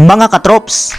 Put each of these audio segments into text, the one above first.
Mga katrops,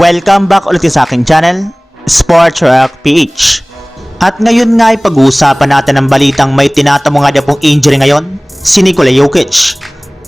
welcome back ulit sa aking channel, Sports Rock PH. At ngayon nga ay pag-uusapan natin ang balitang may tinatamo nga na pong injury ngayon, si Nikola Jokic.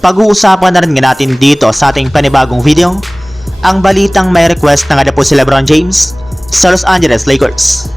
Pag-uusapan na rin nga natin dito sa ating panibagong video, ang balitang may request na nga na po si Lebron James sa Los Angeles Lakers.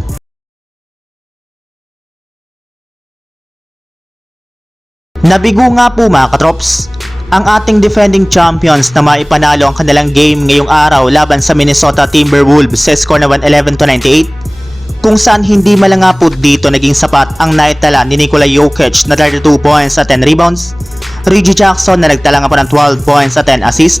Nabigo nga po mga katrops, ang ating defending champions na maipanalo ang kanilang game ngayong araw laban sa Minnesota Timberwolves sa score na 111 to 98 kung saan hindi malanga po dito naging sapat ang naitala ni Nikola Jokic na 32 points at 10 rebounds, Reggie Jackson na nagtala nga po ng 12 points at 10 assists,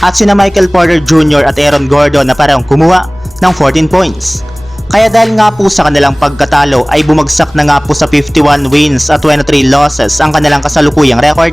at sina Michael Porter Jr. at Aaron Gordon na parang kumuha ng 14 points. Kaya dahil nga po sa kanilang pagkatalo ay bumagsak na nga po sa 51 wins at 23 losses ang kanilang kasalukuyang record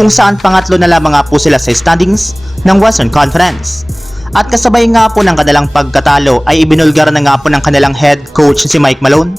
kung saan pangatlo na lamang nga po sila sa standings ng Western Conference. At kasabay nga po ng kanilang pagkatalo ay ibinulgar na nga po ng kanilang head coach si Mike Malone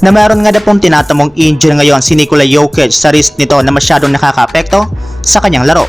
na meron nga na pong tinatamong injury ngayon si Nikola Jokic sa wrist nito na masyadong nakakaapekto sa kanyang laro.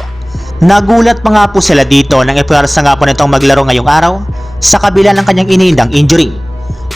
Nagulat pa nga po sila dito nang ipuwersa nga po nitong maglaro ngayong araw sa kabila ng kanyang iniindang injury.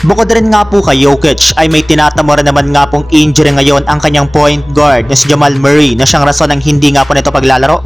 Bukod rin nga po kay Jokic ay may tinatamo rin naman nga pong injury ngayon ang kanyang point guard na si Jamal Murray na siyang rason ng hindi nga po nito paglalaro.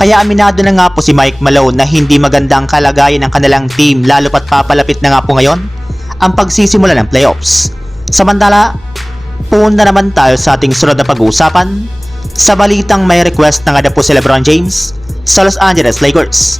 Kaya aminado na nga po si Mike Malone na hindi maganda ang kalagayan ng kanilang team lalo pat papalapit na nga po ngayon ang pagsisimula ng playoffs. Samantala, Una naman tayo sa ating sunod na pag-uusapan sa balitang may request na nga po si Lebron James sa Los Angeles Lakers.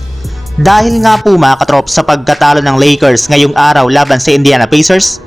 Dahil nga po mga katrop sa pagkatalo ng Lakers ngayong araw laban sa Indiana Pacers,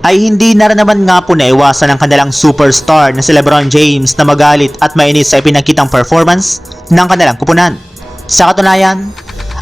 ay hindi na naman nga po naiwasan ng kanilang superstar na si Lebron James na magalit at mainis sa ipinakitang performance ng kanilang kupunan. Sa katunayan,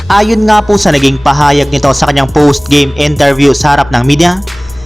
ayon nga po sa naging pahayag nito sa kanyang post-game interview sa harap ng media,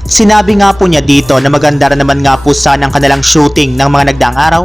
Sinabi nga po niya dito na maganda rin naman nga po sana ang kanilang shooting ng mga nagdaang araw.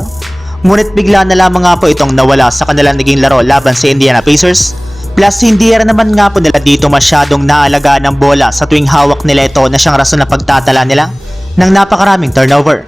Ngunit bigla na lamang nga po itong nawala sa kanilang naging laro laban sa Indiana Pacers. Plus hindi rin naman nga po nila dito masyadong naalaga ng bola sa tuwing hawak nila ito na siyang rason na pagtatala nila ng napakaraming turnover.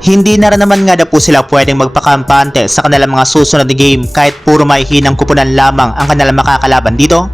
Hindi na rin naman nga na po sila pwedeng magpakampante sa kanilang mga susunod na game kahit puro mahihinang kupunan lamang ang kanilang makakalaban dito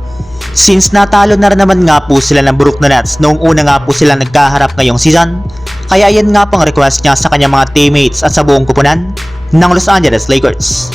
Since natalo na rin naman nga po sila ng Brooklyn Nets noong una nga po sila nagkaharap ngayong season, kaya yan nga po ang request niya sa kanyang mga teammates at sa buong kupunan ng Los Angeles Lakers.